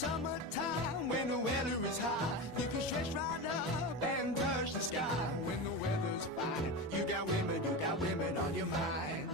summertime when the weather is hot. You can stretch right up and touch the sky when the weather's fine. You got women, you got women on your mind.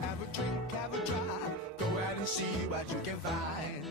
Have a drink, have a drive, go out and see what you can find.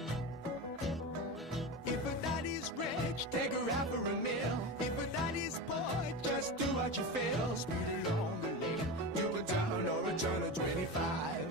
If a daddy's rich, take her out for a meal. If a daddy's poor, just do what you feel. Speed along the lane, do a turn or a turn of 25.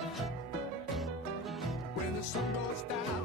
When the sun goes down.